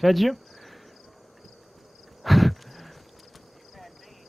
fed you?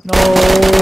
no!